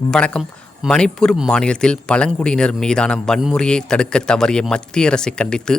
வணக்கம். மணிப்பூர் மாநிலத்தில் பழங்குடியினர் மீதான வன்முறையை தடுக்க தவறிய மத்திய அரசை கண்டித்து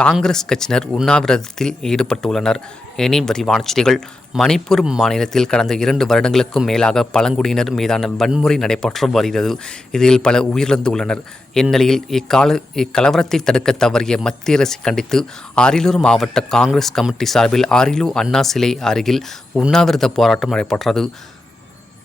காங்கிரஸ் கட்சியினர் உண்ணாவிரதத்தில் ஈடுபட்டுள்ளனர். இனி விரிவான செய்திகள். மணிப்பூர் மாநிலத்தில் கடந்த இரண்டு வருடங்களுக்கும் மேலாக பழங்குடியினர் மீதான வன்முறை நடைபெற்று வருகிறது. இதில் பல உயிரிழந்துள்ளனர். இந்நிலையில் இக்கால இக்கலவரத்தை தடுக்க தவறிய மத்திய அரசை கண்டித்து அரியலூர் மாவட்ட காங்கிரஸ் கமிட்டி சார்பில் அரியலூர் அண்ணா சிலை அருகில் உண்ணாவிரத போராட்டம் நடைபெற்றது.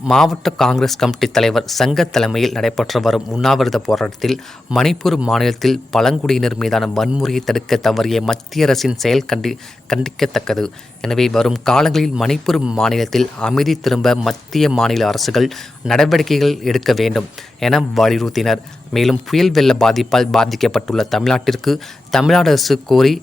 மாவட்ட காங்கிரஸ் கமிட்டி தலைவர் சங்க தலைமையில் நடைபெற்று வரும் உண்ணாவிரத போராட்டத்தில் மணிப்பூர் மாநிலத்தில் பழங்குடியினர் மீதான வன்முறையை தடுக்க தவறிய மத்திய அரசின் செயல் கண்டி கண்டிக்கத்தக்கது. எனவே வரும் காலங்களில் மணிப்பூர் மாநிலத்தில் அமைதி திரும்ப மத்திய மாநில அரசுகள் நடவடிக்கைகள் எடுக்க வேண்டும் என வலியுறுத்தினர். மேலும் புயல் வெள்ள பாதிப்பால் பாதிக்கப்பட்டுள்ள தமிழ்நாட்டிற்கு தமிழ்நாடு அரசு கோரி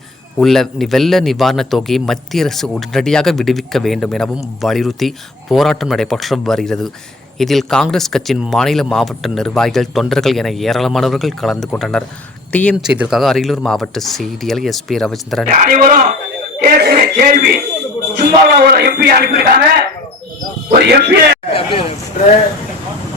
உள்ள வெள்ள நிவாரணத் தொகையை மத்திய அரசு உடனடியாக விடுவிக்க வேண்டும் எனவும் வலியுறுத்தி போராட்டம் நடைபெற்று வருகிறது. இதில் காங்கிரஸ் கட்சியின் மாநில மாவட்ட நிர்வாகிகள் தொண்டர்கள் என ஏராளமானவர்கள் கலந்து கொண்டனர். டிஎன் செய்திற்காக அரியலூர் மாவட்ட செய்தியாளர் எஸ்பி ரவிச்சந்திரன். கேள்வி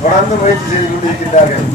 தொடர்ந்து முயற்சி செய்து கொண்டிருக்கின்றார்கள்.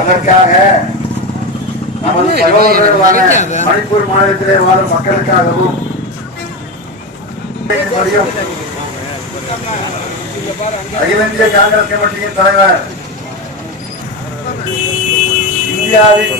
அதற்காக நமது சகோதரர்களான மணிப்பூர் மாநிலத்திலே வாழும் மக்களுக்காகவும் அகில இந்திய காங்கிரஸ் கமிட்டியின் தலைவர் இந்தியாவின்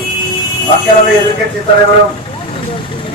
மக்களவை எதிர்க்கட்சி தலைவரும்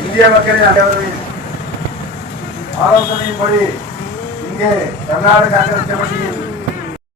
இந்திய மக்களின் அனைவரின் ஆலோசனையின்படி இங்கே தமிழ்நாடு காங்கிரஸ் கமிட்டியின்